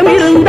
யாராச்சும்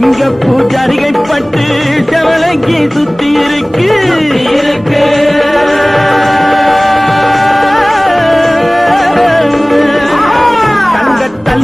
சிங்கப்பூ ஜரிகை பட்டு செவலைக்கு சுத்தி இருக்கு. இருக்கு.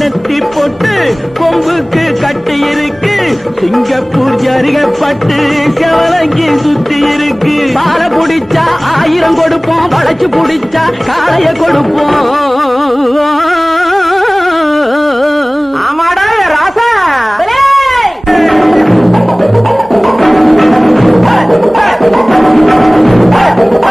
நெத்தி போட்டு கொம்புக்கு கட்டி இருக்கு. சிங்கப்பூர் ஜரிகப்பட்டு செவலைக்கு சுத்தி இருக்கு. பால புடிச்சா ஆயிரம் கொடுப்போம் வளைச்சு புடிச்சா காளைய கொடுப்போம்.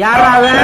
யாராவது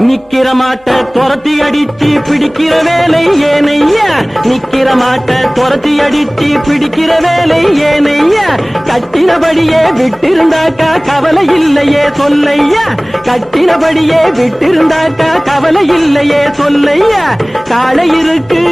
நிக்கிற மாட்ட துரத்தி அடிச்சு பிடிக்கிற வேலை ஏனையா? நிக்கிற மாட்ட துரத்தி அடிச்சு பிடிக்கிற வேலை ஏனையா? கட்டினபடியே விட்டிருந்தாக்கா கவலை இல்லையே சொல்லையா? கட்டினபடியே விட்டிருந்தாக்கா கவலை இல்லையே சொல்லையா? காலை இருக்கு.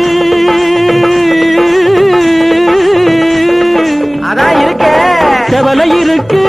அதான் இருக்க. செவலை இருக்கு.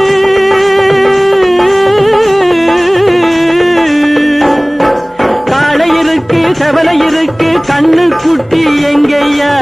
காலை இருக்கு செவலை இருக்கு. கண்ணு குட்டி எங்கய்யா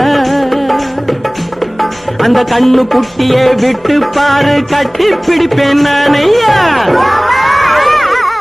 அந்த கண்ணு குட்டியை விட்டு பாரு. கட்டி பிடிப்பேன் நானையா?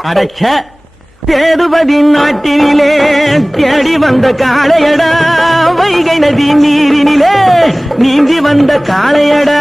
அடைச்ச தேடுவதி நாட்டினிலே தேடி வந்த காளையடா வைகை நதி நீரினிலே நீந்தி வந்த காளையடா.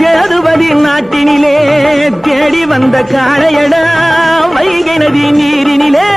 தேடுவதி நாட்டினிலே தேடி வந்த காளையடா வைகை நதி நீரினிலே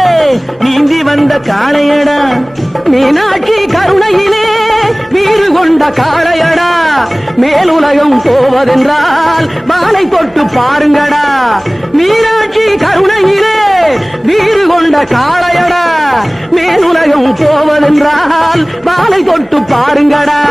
நீந்தி வந்த காளையடா. மீனாட்சி கருணையிலே வீறு கொண்ட காளையடா. மேலுலகம் போவதென்றால் மாலை தொட்டு பாருங்கடா. மீனாட்சி கருணையிலே வீறு கொண்ட காளையடா. மேலுலகம் போவதென்றால் மாலை தொட்டு பாருங்கடா.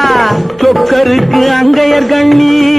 சொக்கருக்கு அங்கையர் கண்ணி.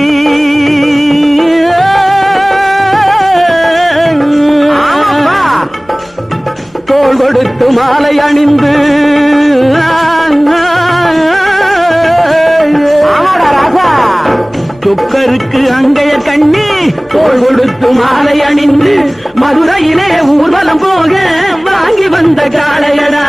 தோள் கொடுத்து மாலை அணிந்து. துக்கருக்கு அங்கைய கண்ணி தோள் கொடுத்து மாலை அணிந்து மதுரையிலே ஊர்வலம் போக வாங்கி வந்த காளையடா.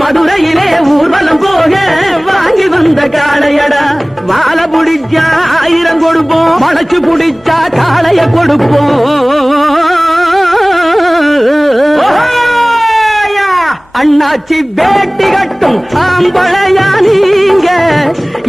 மதுரையிலே ஊர்வலம் போக வாங்கி வந்த காளையடா. மாலை புடிச்சா ஆயிரம் கொடுப்போம் வளைச்சு புடிச்சா காளைய கொடுப்போம். அண்ணாச்சி வேட்டி கட்டும் ஆம்பளையா நீங்க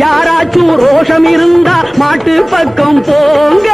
யாராச்சும் ரோஷம் இருந்தா மாட்டு பக்கம் போங்க.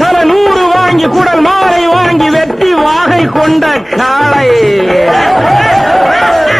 தலை நூறு வாங்கி குடல் மாலை வாங்கி வெட்டி வாகை கொண்ட காளை.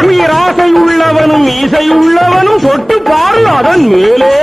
உயிராசை உள்ளவனும் இசை உள்ளவனும் தொட்டு பாரு அதன் மேலே.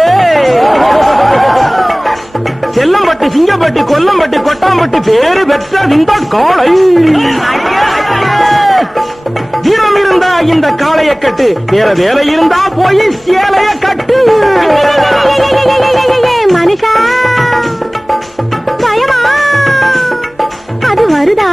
செல்லம்பட்டு சிங்கப்பட்டு கொல்லம்பட்டு கொட்டாம்பட்டு பேரு பெற்ற இந்த காளை. இந்த காளைய கட்டு. வேற வேலை இருந்தா போய் சேலைய கட்டு. மனுஷா பயமா? அது வருதா?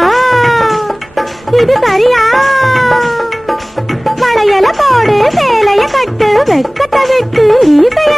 இது சரியா? வளையல போடு சேலைய கட்டு வெக்கத்தை விட்டு நீ செய்ய